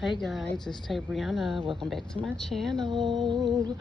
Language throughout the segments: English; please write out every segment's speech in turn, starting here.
hey guys it's Tay Briana welcome back to my channel.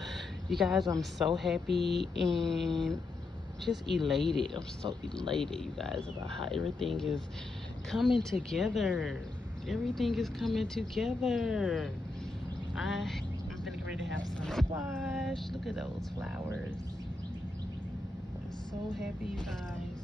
You guys I'm so happy and just elated. I'm so elated you guys about how everything is coming together. Everything is coming together. I I'm gonna get ready to have some squash. Look at those flowers. I'm so happy you guys.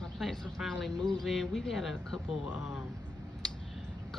My plants are finally moving. We've had a couple um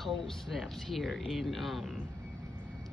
cold snaps here in um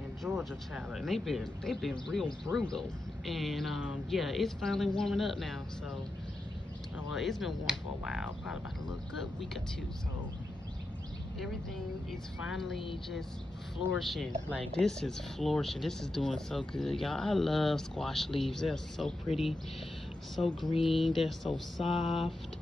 in Georgia, child, and they've been they've been real brutal. And um, yeah, it's finally warming up now. So, uh, well, it's been warm for a while, probably about a little good week or two. So everything is finally just flourishing. Like this is flourishing. This is doing so good, y'all. I love squash leaves. They're so pretty, so green. They're so soft.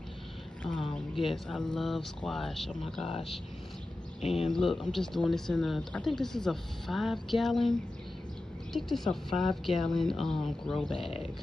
Um, yes, I love squash. Oh my gosh and look i'm just doing this in a i think this is a five gallon i think this is a five gallon um grow bag.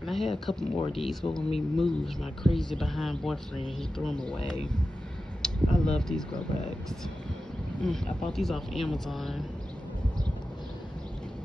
And i had a couple more of these but when we moved my crazy behind boyfriend he threw them away. I love these grow bags. Mm, i bought these off amazon.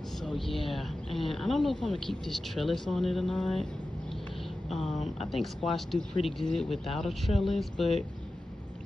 So yeah. And i don't know if i'm gonna keep this trellis on it or not. Um i think squash do pretty good without a trellis but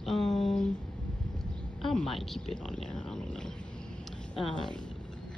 um I might keep it on there. I don't know. Um,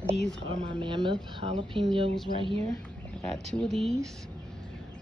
these are my mammoth jalapenos right here. I got two of these.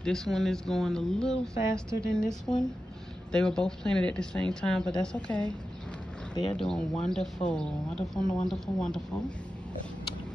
This one is going a little faster than this one. They were both planted at the same time, but that's okay. They are doing wonderful, wonderful, wonderful, wonderful.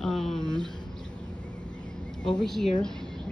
Um, over here,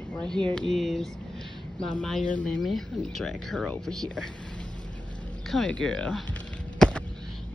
right here is my Meyer lemon. Let me drag her over here. Come here, girl.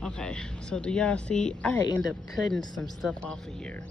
Okay, so do y'all see? I end up cutting some stuff off of here.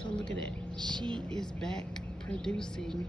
So look at that. She is back producing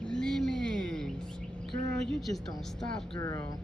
lemons. Girl, you just don't stop, girl.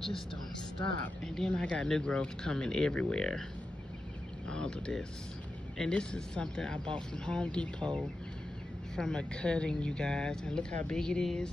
Just don't stop. And then I got new growth coming everywhere. All of this. And this is something I bought from Home Depot from a cutting, you guys. And look how big it is.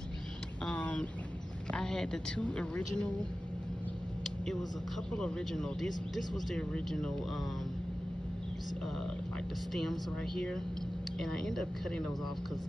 Um, I had the two original it was a couple original this this was the original um uh like the stems right here. And i ended up cutting those off because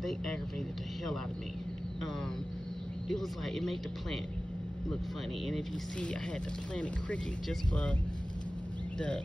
they aggravated the hell out of me. Um it was like it made the plant look funny. And if you see i had to plant it cricket just for the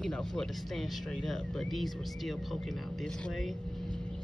you know for it to stand straight up. But these were still poking out this way.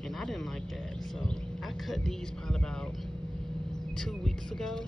And i didn't like that. So i cut these probably about two weeks ago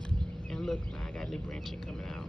and look, now I got new branching coming out.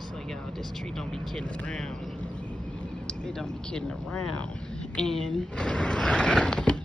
So y'all, this tree don't be kidding around. It don't be kidding around. And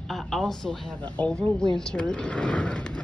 I also have an overwintered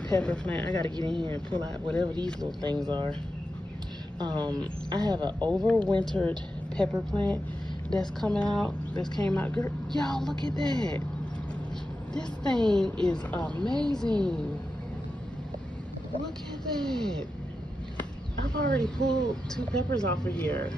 pepper plant. I gotta get in here and pull out whatever these little things are. Um, I have an overwintered pepper plant that's coming out, that's came out. Girl, y'all look at that. This thing is amazing. Look at that. I've already pulled two peppers off of here.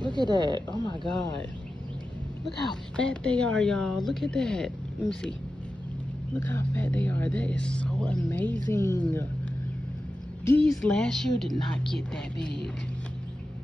Look at that. Oh my God. Look how fat they are, y'all. Look at that. Let me see. Look how fat they are. That is so amazing. These last year did not get that big.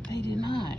They did not.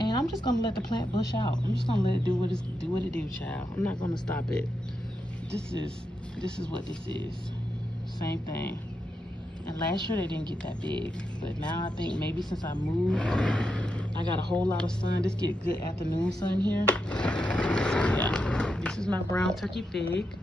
And I'm just gonna let the plant bush out. I'm just gonna let it do what it do what it do, child. I'm not gonna stop it. This is this is what this is. Same thing. And last year they didn't get that big. But now I think maybe since I moved, I got a whole lot of sun. Just get good afternoon sun here. So yeah, this is my brown turkey fig.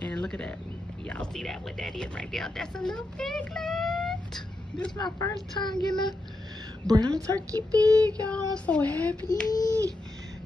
And look at that. Y'all see that what that is right there? That's a little piglet. This is my first time getting a brown turkey fig, y'all. I'm so happy.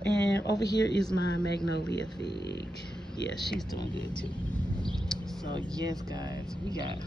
And over here is my magnolia fig. Yeah, she's doing good too. So yes, guys, we got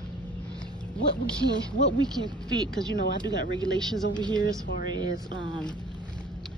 what we can what we can fit because you know I do got regulations over here as far as um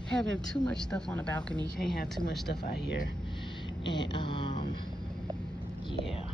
having too much stuff on the balcony. You can't have too much stuff out here. And um yeah.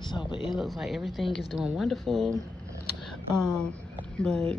So but it looks like everything is doing wonderful. Um but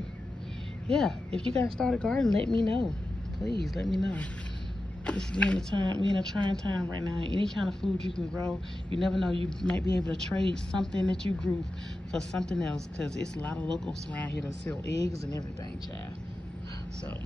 yeah. If you guys start a garden let me know. Please let me know It's being a time, we in a trying time right now. Any kind of food you can grow, you never know. You might be able to trade something that you grew for something else, cause it's a lot of locals around here that sell eggs and everything, child. So,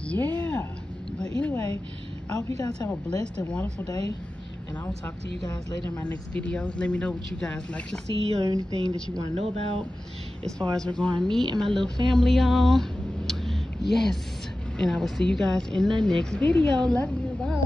yeah. But anyway, I hope you guys have a blessed and wonderful day. And I will talk to you guys later in my next video. Let me know what you guys like to see or anything that you want to know about as far as regarding me and my little family, y'all. Yes. And I will see you guys in the next video. Love you. Bye.